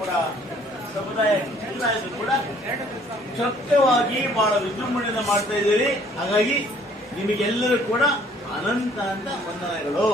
ಕೂಡ ಸಮುದಾಯ ಕೂಡ ಸತ್ಯವಾಗಿ ಬಹಳ ವಿಜೃಂಭಣೆಯಿಂದ ಮಾಡ್ತಾ ಇದ್ದೀರಿ. ಹಾಗಾಗಿ ನಿಮಗೆಲ್ಲರೂ ಕೂಡ ಅನಂತ ಅಂತ ವಂದನೆಗಳು.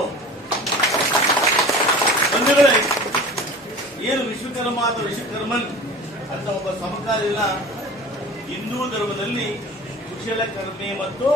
ಬಂಧುಗಳೇ, ಏನು ವಿಶ್ವಕರ್ಮ ಅಥವಾ ವಿಶ್ವಕರ್ಮನ್ ಅಂತ ಒಬ್ಬ ಸಮಕಾಲೀನ ಹಿಂದೂ ಧರ್ಮದಲ್ಲಿ ಕುಶಲಕರ್ಮಿ ಮತ್ತು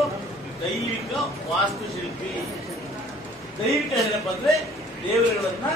ದೈವಿಕ ವಾಸ್ತುಶಿಲ್ಪಿ. ದೈವಿಕ ಏನಪ್ಪ ಅಂದ್ರೆ ದೇವರುಗಳನ್ನ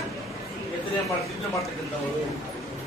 ಕೆತ್ತನೆ ಮಾಡಿ ಸಿದ್ಧ ಮಾಡ್ತಕ್ಕಂಥವರು.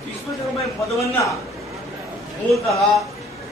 ವಿಶ್ವಕರ್ಮ ಪದವನ್ನ ಮೂಲತಃ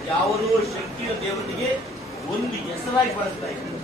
ಯಾವುದೋ ಶಕ್ತಿಯ ದೇವತೆಗೆ ಒಂದು ಹೆಸರಾಗಿ ಬಳಸ್ತಾ ಇದ್ದರು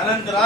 ಅನಂತರ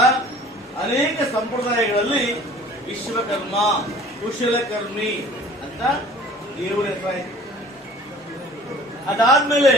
ಅನೇಕ ಸಂಪ್ರದಾಯಗಳಲ್ಲಿ ವಿಶ್ವಕರ್ಮ, ಕುಶಲಕರ್ಮಿ ಅಂತ ದೇವರ ಹೆಸರಾಯಿತು ಅದಾದ್ಮೇಲೆ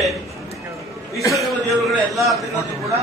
ವಿಶ್ವಕರ್ಮ ದೇವರುಗಳ ಎಲ್ಲಾ ಅರ್ಥಗಳನ್ನು ಕೂಡ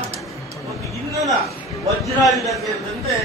ಒಂದು ಇನ್ನನ ವಜ್ರಾಯುಧ ಸೇರಿದಂತೆ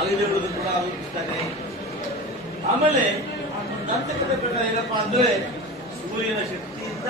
ಅಲಿದೇವರನ್ನು ಕೂಡ ಆಲೋಚಿಸ್ತಾರೆ. ಆಮೇಲೆ ದಂತಕಥೆ ಪ್ರಕಾರ ಏನಪ್ಪಾ ಅಂದ್ರೆ ಸೂರ್ಯನ ಶಕ್ತಿಯಿಂದ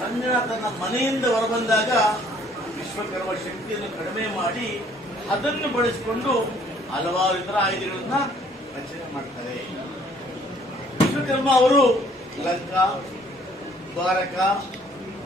ಸಂಜನ ತನ್ನ ಮನೆಯಿಂದ ಹೊರಬಂದಾಗ ವಿಶ್ವಕರ್ಮ ಶಕ್ತಿಯನ್ನು ಕಡಿಮೆ ಮಾಡಿ ಅದನ್ನು ಬಳಸಿಕೊಂಡು ಹಲವಾರು ಇತರ ಆಯುಧಗಳನ್ನ ರಚನೆ ಮಾಡ್ತಾರೆ. ವಿಶ್ವಕರ್ಮ ಅವರು ಲಂಕಾ, ದ್ವಾರಕ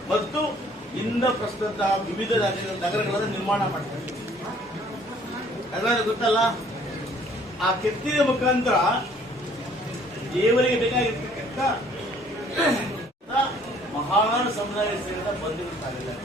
ಮತ್ತು ಇಂದ ಪ್ರಸ್ತುತ ವಿವಿಧ ನಗರ- ನಗರಗಳನ್ನು ನಿರ್ಮಾಣ ಮಾಡ್ತಾರೆ. ಅದರಲ್ಲಿ ಗೊತ್ತಲ್ಲ? ಆ ಕೆತ್ತಿನ ಮುಖಾಂತರ ದೇವರಿಗೆ ಬೇಕಾಗಿರ್ತಕ್ಕಂಥ ಮಹಾನ್ ಸಮುದಾಯ ಸೇರಿದ ತಾವಿದ್ದಾರೆ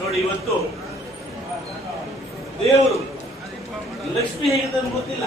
ನೋಡಿ, ಇವತ್ತು ದೇವರು ಲಕ್ಷ್ಮಿ ಹೇಗಿದೆ ಅಂತ ಗೊತ್ತಿಲ್ಲ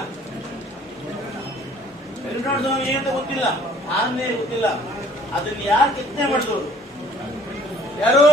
ವೆಂಕಟರಮಣ ಸ್ವಾಮಿ ಹೇಗಂತ ಗೊತ್ತಿಲ್ಲ ಆನೆ ಗೊತ್ತಿಲ್ಲ. ಅದನ್ನ ಯಾರು ಕೆತ್ತನೆ ಮಾಡಿದವರು? ಯಾರು.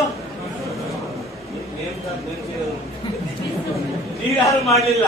ನೀವ್ಯಾರು ಮಾಡಲಿಲ್ಲ?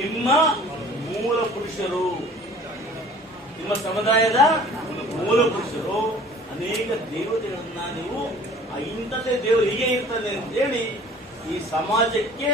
ನಿಮ್ಮ ಮೂಲ ಪುರುಷರು, ನಿಮ್ಮ ಸಮುದಾಯದ ಮೂಲ ಪುರುಷರು ಅನೇಕ ದೇವತೆಗಳನ್ನ ನೀವು ಇಂಥದ್ದೇ ದೇವರು ಹೀಗೆ ಇರ್ತದೆ ಅಂತ ಹೇಳಿ ಈ ಸಮಾಜಕ್ಕೆ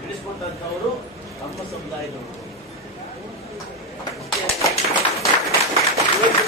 ನಡೆಸಿಕೊಟ್ಟಂತವರು ನಮ್ಮ ಸಮುದಾಯದವರು.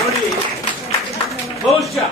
ನೋಡಿ, ಬಹುಶಃ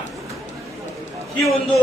ಈ ಒಂದು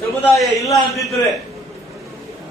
ಸಮುದಾಯ ಇಲ್ಲ ಅಂದಿದ್ರೆ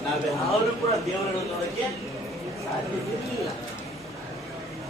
ನಾವೆಲ್ಲರೂ ಕೂಡ ದೇವರುಗಳನ್ನು ನೋಡಕ್ಕೆ ಸಾಧ್ಯತೆ ಇರಲಿಲ್ಲ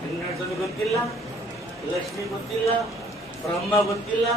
ವೆಂಕಟಸ್ವಾಮಿ ಗೊತ್ತಿಲ್ಲ, ಲಕ್ಷ್ಮಿ ಗೊತ್ತಿಲ್ಲ, ಬ್ರಹ್ಮ ಗೊತ್ತಿಲ್ಲ,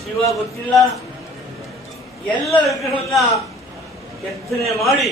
ಶಿವ ಗೊತ್ತಿಲ್ಲ. ಎಲ್ಲ ವಿಗ್ರಹಗಳನ್ನ ಕೆತ್ತನೆ ಮಾಡಿ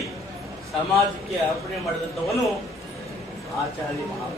ಸಮಾಜಕ್ಕೆ ಅರ್ಪಣೆ ಮಾಡಿದಂಥವನು ಆಚಾರ್ಯ ಮಹಾ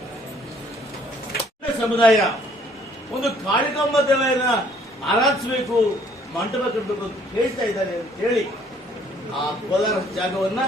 ಸಮುದಾಯ, ಒಂದು ಕಾಳಿಕಾಂಬ ದೇವರನ್ನ ಆರಾಧಿಸಬೇಕು, ಮಂಟಪ ಕಟ್ಟಬೇಕು ಅಂತ ಕೇಳ್ತಾ ಇದ್ದಾರೆ ಅಂತ ಹೇಳಿ ಆ ಕೋಲಾರ ಜಾಗವನ್ನ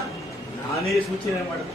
ನಾನೇ ಸೂಚನೆ ಮಾಡಿದೆ.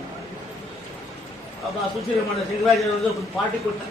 ಸೂಚನೆ ಮಾಡಿದ ಸಿಂಗರಾಜ ಒಂದು ಪಾರ್ಟಿ ಕೊಟ್ಟ.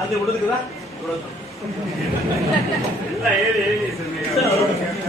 ಅದೇ ಹುಡುಗರ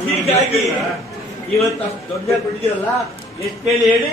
ಹೀಗಾಗಿ ಇವತ್ತು ಅಷ್ಟು ದೊಡ್ಡ ಕೊಟ್ಟಿದ್ದೀರಲ್ಲ ಎಷ್ಟು ಹೇಳಿ ಹೇಳಿ?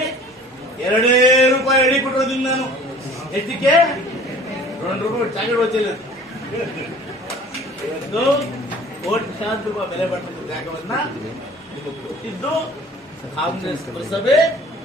ಎರಡೇ ರೂಪಾಯಿ ಹೇಳಿ ಕೊಟ್ಟಿರೋದಿಲ್ಲ ನಾನು. ಎಷ್ಟಕ್ಕೆ? ಎರಡು ರೂಪಾಯಿ ಚಾಕೆಟ್ ಹೋಗಿಲ್ಲ ಇವತ್ತು ಕೋಟ್ಯಾಂತರ ರೂಪಾಯಿ ಬೆಲೆ ಬರ್ತಕ್ಕಂಥ ಜಾಗವನ್ನ ನಿಮಗೆ ಕೊಟ್ಟಿದ್ದು ಕಾಂಗ್ರೆಸ್ ಪುರಸಭೆ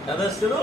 ಸದಸ್ಯರು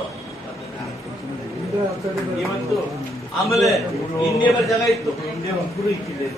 ಇವತ್ತು ಆಮೇಲೆ ಹಿಂದೆ ಜಾಗ ಇತ್ತು. ಹಿಂದೆ ಒಬ್ಬರು ಇಕ್ಕಿದೆ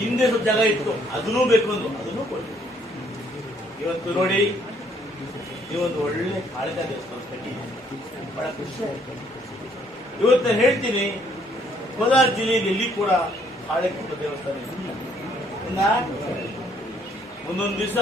ಹಿಂದೆ ಸ್ವಲ್ಪ ಜಾಗ ಇತ್ತು. ಅದನ್ನೂ ಬೇಕು ಅಂದ್ರು ಅದನ್ನೂ ಕೊಡಿ ಇವತ್ತು ನೋಡಿ, ನೀವೊಂದು ಒಳ್ಳೆ ಕಾಳಕ ದೇವಸ್ಥಾನ ಕಟ್ಟಿದ್ದೀರಿ ಬಹಳ ಖುಷಿ ಆಯ್ತು. ಇವತ್ತು ಹೇಳ್ತೀನಿ, ಕೋಲಾರ ಜಿಲ್ಲೆಯಲ್ಲಿ ಎಲ್ಲಿ ಕೂಡ ಕಾಳಿಕ ದೇವಸ್ಥಾನ ಇಲ್ಲ. ಒಂದೊಂದು ದಿವಸ.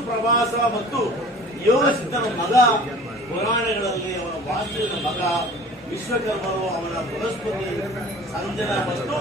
ಪ್ರವಾಸ ಪ್ರವಾಸ ಮತ್ತು ಯೋಗಿಸಿದ್ದನ ಮಗ ಪುರಾಣಗಳಲ್ಲಿ ಅವನ ವಾಸ್ತುವಿನ ಮಗ ವಿಶ್ವಕರ್ಮರು ಅವನ ಬೃಹಸ್ಪತಿ ಸಂಜನ ಮತ್ತು